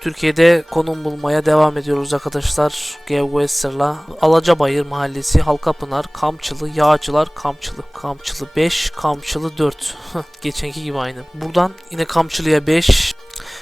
Türkiye'de konum bulmaya devam ediyoruz arkadaşlar. GeoGuessr'la. Alacabayır Mahallesi, Halkapınar, Kamçılı, Yağcılar, Kamçılı. Kamçılı 5, Kamçılı 4. Geçenki gibi aynı. Buradan yine Kamçılı'ya 5.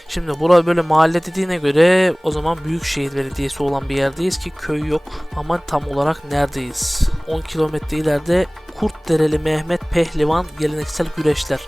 Şimdi bura böyle mahalle dediğine göre o zaman Büyükşehir Belediyesi olan bir yerdeyiz ki köy yok. Ama tam olarak neredeyiz? 10 kilometre ileride Kurtdereli Mehmet Pehlivan geleneksel güreşler.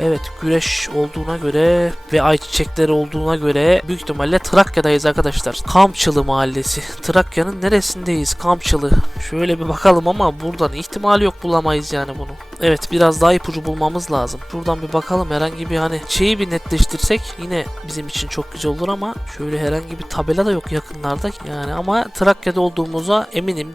Evet güreş olduğuna göre ve ayçiçekleri olduğuna göre büyük ihtimalle Trakya'dayız arkadaşlar. Kamçılı mahallesi. Trakya'nın neresindeyiz? Kamçılı. Şöyle bir bakalım ama buradan ihtimal yok bulamayız yani bunu. Evet biraz daha ipucu bulmamız lazım. Şuradan bir bakalım herhangi bir hani şeyi bir netleştirsek yine bizim için çok güzel olur ama şöyle herhangi bir tabela da yok yakınlarda. Yani ama Trakya'da olduğumuza eminim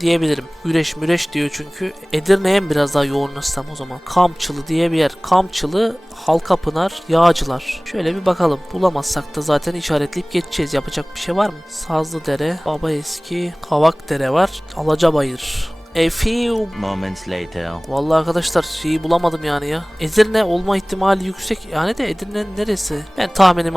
diyebilirim. Güreş müreş diyor çünkü. Edirne'ye mi biraz daha yoğunlaşsam o zaman? Kamçılı diye bir yer. Kamçılı, Halkapınar, Yağcılar. Şöyle bir bakalım. Bulamazsak da zaten işaretleyip geçeceğiz. Yapacak bir şey var mı? Sazlıdere, Baba Eski, Kavakdere var. Alacabayır. A few Moments later. Vallahi arkadaşlar şeyi bulamadım yani ya. Edirne olma ihtimali yüksek. Yani de Edirne'nin neresi? Ben tahminim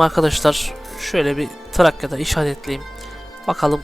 arkadaşlar şöyle bir Trakya'da işaretleyeyim. Bakalım.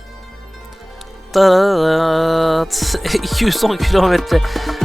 Dıt. 210 kilometre.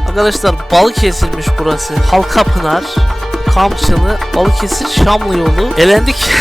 Arkadaşlar Balıkesir'miş burası. Halkapınar, Kamçılı, Balıkesir, Şamlı yolu. Elendik.